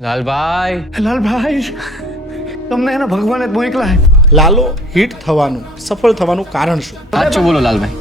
લાલભાઈ. લાલભાઈ તમને એના ભગવાને જ મોકલા લાલો હિટ થવાનું સફળ થવાનું કારણ શું? સાચું બોલો લાલભાઈ?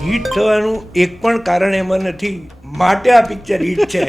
હિટ થવાનું એક પણ કારણ એમાં નથી માટે આ પિક્ચર હિટ છે.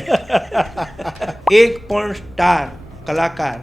એક પણ સ્ટાર કલાકાર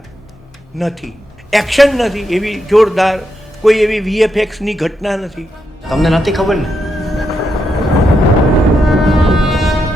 નથી. એક્શન નથી એવી જોરદાર કોઈ એવી વીએફએક્સની ઘટના નથી. તમને નથી ખબર ને?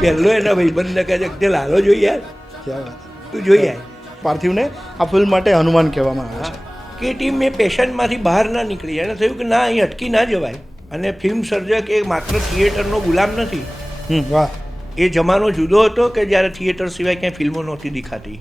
પહેલો એના ભાઈબંધને કહે છે કે તે લાલો જોઈ યાર. ક્યાં વાત? તું જોઈ આવે પાર્થિવને આ ફિલ્મ માટે હનુમાન કહેવામાં આવે છે. કે ટીમ એ પેશન્ટમાંથી બહાર ના નીકળી. એને થયું કે ના અહીં અટકી ના જવાય. અને ફિલ્મ સર્જક એ માત્ર થિયેટરનો ગુલામ નથી. વાહ. એ જમાનો જુદો હતો કે જ્યારે થિયેટર સિવાય ક્યાંય ફિલ્મો નહોતી દેખાતી?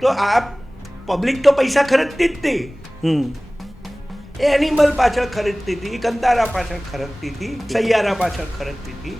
તો આ પબ્લિક તો પૈસા ખરીદતી જ હતી. એનિમલ પાછળ ખરીદતી હતી કંતારા પાછળ ખરીદતી હતી સૈયારા પાછળ ખરીદતી હતી.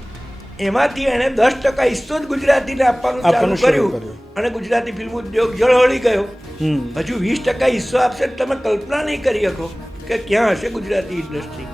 એમાંથી એણે દસ ટકા હિસ્સો જ ગુજરાતીને આપવાનું ચાલુ કર્યું. અને ગુજરાતી ફિલ્મ ઉદ્યોગ જળહળી ગયો. હજુ વીસ ટકા હિસ્સો આપશે તમે કલ્પના નહીં કરી શકો કે ક્યાં હશે ગુજરાતી ઇન્ડસ્ટ્રી.